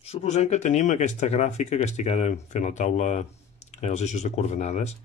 Suposem que tenim aquesta gràfica que estic ara fent la taula eh, els eixos de coordenades.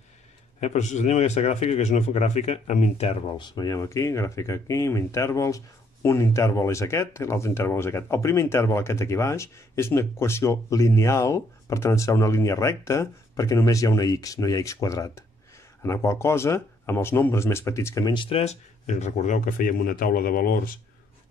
Eh, però tenim aquesta gràfica que és una gràfica amb intervals. Veiem aquí, gràfica aquí, amb intervals. Un interval és aquest, l'altre interval és aquest. El primer interval, aquest aquí baix, és una equació lineal, per tant serà una línia recta, perquè només hi ha una x, no hi ha x quadrat. En la qual cosa, amb els nombres més petits que menys 3, eh, recordeu que fèiem una taula de valors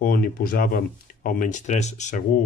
on hi posàvem el menys 3 segur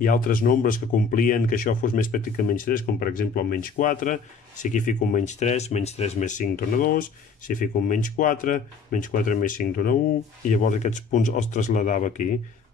i altres nombres que complien que això fos més petit que menys 3, com per exemple el menys 4, si aquí fico un menys 3, menys 3 més 5 dona 2, si fico un menys 4, menys 4 més 5 dona 1, i llavors aquests punts els trasladava aquí,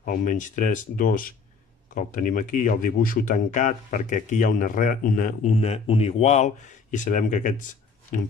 el menys 3, 2, que el tenim aquí, el dibuixo tancat, perquè aquí hi ha una, una, una, un igual, i sabem que aquests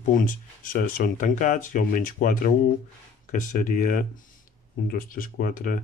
punts són tancats, i el menys 4, 1, que seria 1, 2, 3, 4,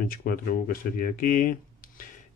menys 4, 1, que seria aquí,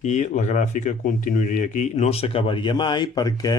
i la gràfica continuaria aquí, no s'acabaria mai perquè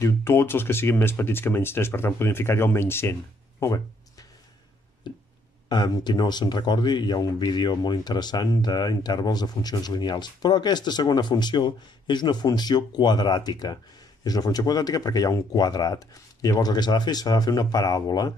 diu tots els que siguin més petits que menys 3, per tant podem ficar-hi el menys 100. Molt bé. Um, qui no se'n recordi, hi ha un vídeo molt interessant d'intervals de funcions lineals. Però aquesta segona funció és una funció quadràtica. És una funció quadràtica perquè hi ha un quadrat. Llavors el que s'ha de fer s'ha de fer una paràbola.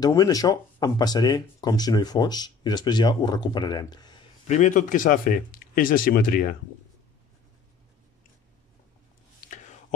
De moment això em passaré com si no hi fos i després ja ho recuperarem. Primer tot, què s'ha de fer? És de simetria.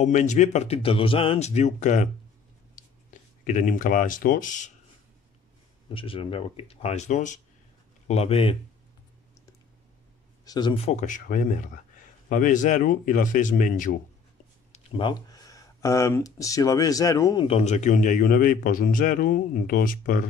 El menys b partit de dos anys diu que aquí tenim que l'A és 2, no sé si se'n veu aquí, l'A és 2, la B se desenfoca això, veia merda. La B és 0 i la C és menys 1. Val? Um, si la B és 0, doncs aquí on hi ha una B hi poso un 0, 2 per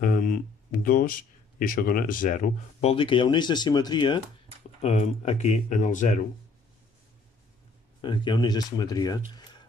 um, 2, i això dona 0. Vol dir que hi ha un eix de simetria eh, aquí, en el 0. Aquí hi ha un eix de simetria.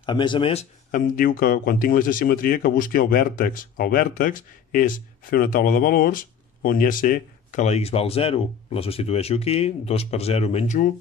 A més a més, em diu que quan tinc l'eix de simetria que busqui el vèrtex. El vèrtex és fer una taula de valors on ja sé que la x val 0. La substitueixo aquí, 2 per 0 menys 1,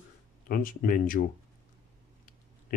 doncs menys 1.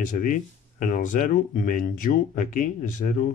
És a dir, en el 0 menys 1 aquí, 0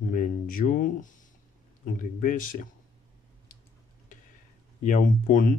menys 1, ho dic bé, sí. Hi ha un punt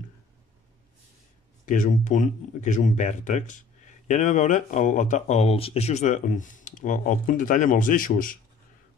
que és un punt, que és un vèrtex. I anem a veure el, el, els eixos de, el, el punt de tall amb els eixos.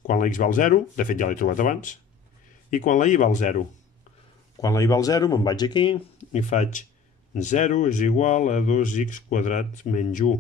Quan la x val 0, de fet ja l'he trobat abans, i quan la y val 0. Quan la y val 0 me'n vaig aquí i faig 0 és igual a 2x quadrat menys 1.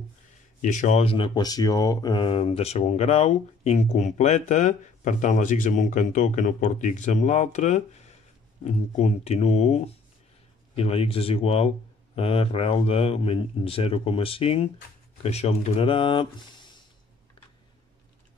I això és una equació eh, de segon grau, incompleta, per tant les x en un cantó que no porti x amb l'altre, continuo, i la x és igual a arrel de 0,5 que això em donarà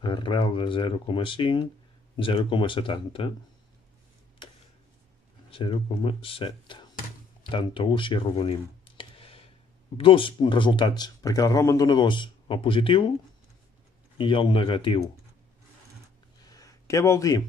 arrel de 0,5 0,70 0,7 tanta 1 si arrodonim dos resultats perquè l'arrel me'n dona dos. El positiu i el negatiu. Què vol dir?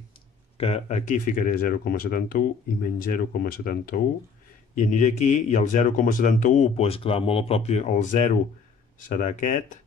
que aquí ficaré 0,71 i menys 0,71 i aniré aquí i el 0,71 doncs clar, molt a prop el 0 serà aquest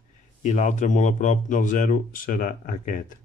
i l'altre molt a prop del 0 serà aquest.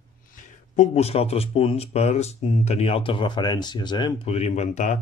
Puc buscar altres punts per tenir altres referències eh? em podria inventar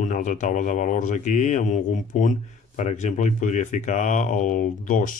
una altra taula de valors aquí amb algun punt. Per exemple hi podria ficar el 2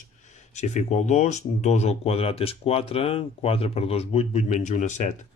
si fico el 2, 2 al quadrat és 4 4 per 2, 8, 8 menys 1 7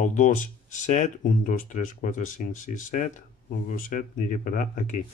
el 2, 7 1, 2, 3, 4, 5, 6, 7 el 2, 7 aniria a parar aquí.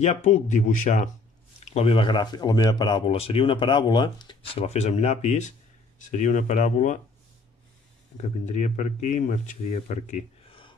Ja puc dibuixar la meva, gràfica, la meva paràbola. Seria una paràbola, si la fes amb llapis, seria una paràbola que vindria per aquí i marxaria per aquí.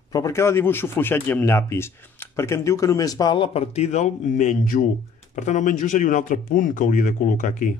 Però per què la dibuixo fluixet i amb llapis? Perquè em diu que només val a partir del menys 1. Per tant, el menys 1 seria un altre punt que hauria de col·locar aquí.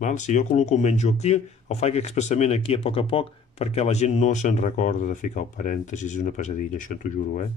Val? Si jo col·loco un menys 1 aquí, el faig expressament aquí a poc a poc perquè la gent no se'n recorda de ficar el parèntesis, és una pesadilla, això t'ho juro, eh?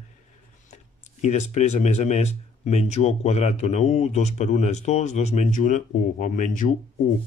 I després, a més a més, menys 1 al quadrat dona 1, 2 per 1 és 2, 2 menys 1, 1, o menys 1, 1,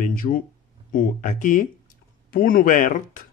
menys 1, 1. Aquí, punt obert,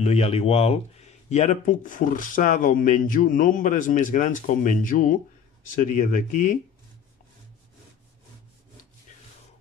no hi ha l'igual, i ara puc forçar del menys 1 nombres més grans que el menys 1, seria d'aquí,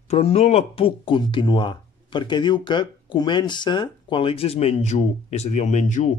però no la puc continuar, perquè diu que comença quan l'ex és menys 1, és a dir, el menys 1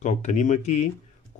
que el tenim aquí,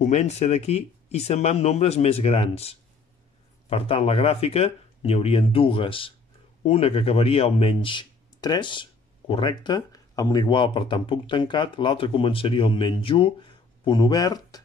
comença d'aquí i se'n va amb nombres més grans. Per tant, la gràfica n'hi haurien dues. Una que acabaria almenys 3, correcte, amb l'igual, per tant, punt tancat, l'altra començaria almenys 1, punt obert,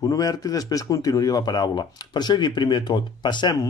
punt obert i després continuaria la paraula. Per això he dit primer tot, passem,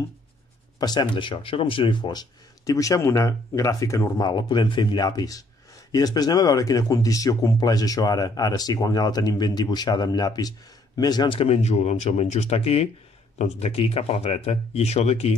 passem d'això, això com si no hi fos. Dibuixem una gràfica normal, la podem fer amb llapis. I després anem a veure quina condició compleix això ara. Ara sí, quan ja la tenim ben dibuixada amb llapis. Més grans que menys 1, doncs el menys 1 està aquí, doncs d'aquí cap a la dreta. I això d'aquí,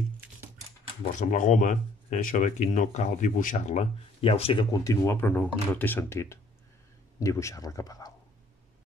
llavors amb la goma, eh, això d'aquí no cal dibuixar-la. Ja ho sé que continua, però no, no té sentit dibuixar-la cap a dalt.